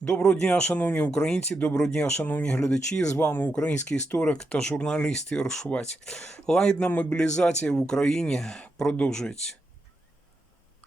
Доброго дня, шановні українці, доброго дня, шановні глядачі. З вами український історик та журналіст Ігор Швець. Лагідна мобілізація в Україні продовжується.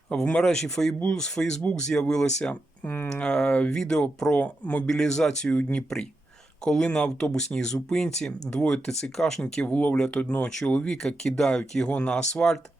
В мережі Facebook з'явилося е, відео про мобілізацію у Дніпрі. Коли на автобусній зупинці двоє ТЦКшників ловлять одного чоловіка, кидають його на асфальт,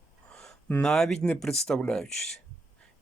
навіть не представляючись.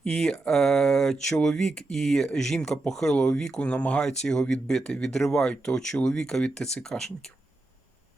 І е, чоловік і жінка похилого віку намагаються його відбити, відривають того чоловіка від ТЦКшників.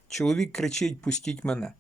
Чоловік кричить: Пустіть мене.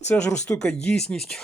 Це жорстока дійсність,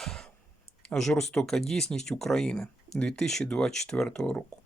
жорстока дійсність України 2024 року.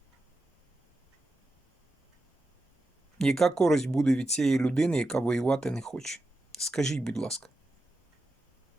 Яка користь буде від цієї людини, яка воювати не хоче? Скажіть, будь ласка.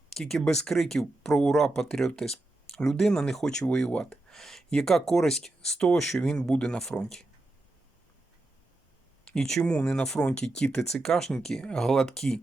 Тільки без криків про ура, патріотизм. Людина не хоче воювати. Яка користь з того, що він буде на фронті? І чому не на фронті ті ТЦКшники гладкі,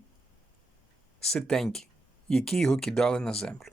ситенькі, які його кидали на землю?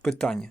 Питання,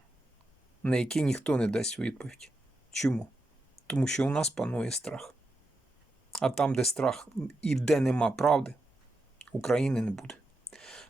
на яке ніхто не дасть відповідь. Чому? Тому що у нас панує страх. А там, де страх і де нема правди, України не буде.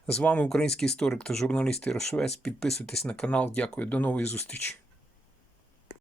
З вами український історик та журналіст Ігор Підписуйтесь на канал. Дякую. До нової зустрічі.